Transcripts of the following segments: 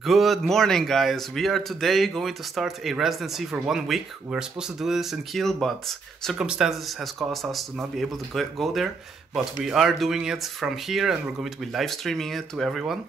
Good morning, guys. We are today going to start a residency for one week. We're supposed to do this in Kiel, but circumstances has caused us to not be able to go, go there. But we are doing it from here, and we're going to be live streaming it to everyone,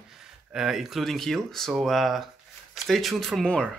uh, including Kiel. So uh, stay tuned for more.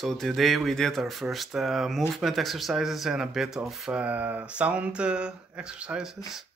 So today we did our first uh, movement exercises and a bit of uh, sound uh, exercises.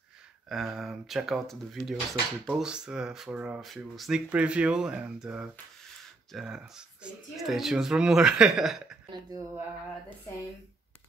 Um, check out the videos that we post uh, for a few sneak preview and uh, uh, Stay tuned. stay tuned for more. gonna do uh, the same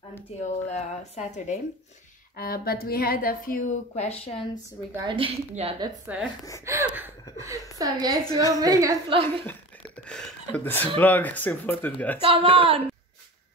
until Saturday. Uh, but we had a few questions regarding. yeah, that's. Uh, Xavier filming a vlog. This vlog is important, guys. Come on!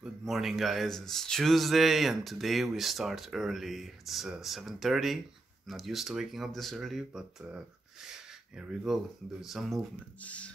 Good morning, guys. It's Tuesday, and today we start early. It's uh, seven thirty. Not used to waking up this early, but uh, here we go, doing some movements.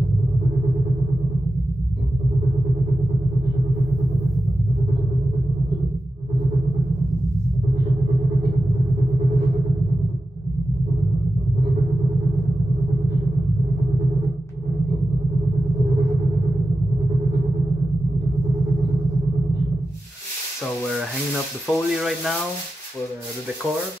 Hanging up the foley right now for the decor.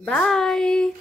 Bye!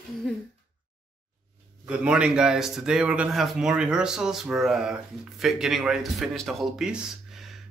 Good morning, guys. Today we're gonna have more rehearsals. We're uh, getting ready to finish the whole piece,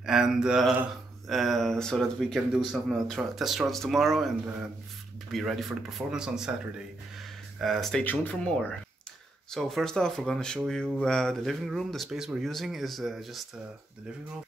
and uh, uh, so that we can do some uh, test runs tomorrow and uh, be ready for the performance on Saturday. Uh, stay tuned for more. So first off, we're gonna show you the living room. The space we're using is just the living room.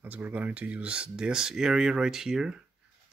But we're going to use this area right here.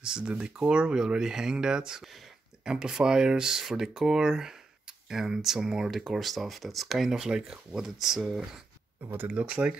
This is the decor. We already hang that. Amplifiers for decor and some more decor stuff that's kind of like what it's uh, what it looks like.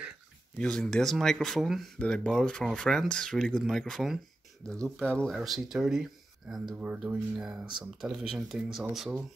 Using this microphone that I borrowed from a friend really good microphone. The loop pedal RC30 and we're doing uh, some television things also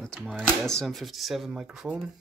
with my SM57 microphone.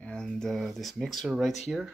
And uh, this mixer right here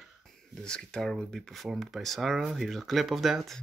this guitar will be performed by Sarah. Here's a clip of that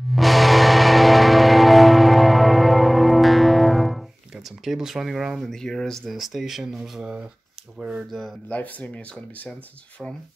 cables running around, and here is the station of uh, where the live streaming is going to be sent from.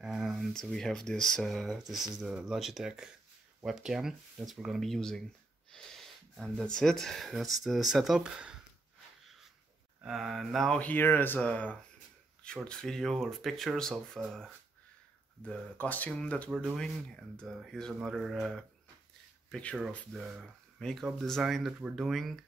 And we have this. Uh, this is the Logitech webcam that we're going to be using, and that's it. That's the setup. Uh, now here is a short video or pictures of uh, the costume that we're doing and uh, here's another uh, picture of the makeup design that we're doing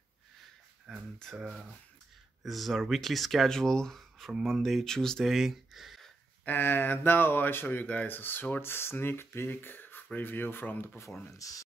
and uh, this is our weekly schedule from Monday Tuesday. And now I show you guys a short sneak peek review from the performance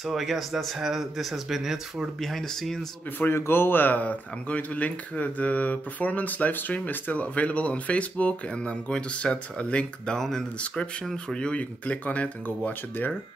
So I guess that's how this has been it for behind the scenes. Before you go, uh, I'm going to link uh, the performance live stream is still available on Facebook, and I'm going to set a link down in the description for you. You can click on it and go watch it there,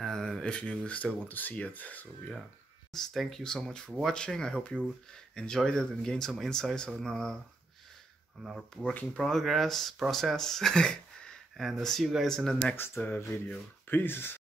uh, if you still want to see it. So yeah, thank you so much for watching. I hope you enjoyed it and gained some insights on uh, on our working progress process. and I'll see you guys in the next uh, video. Peace.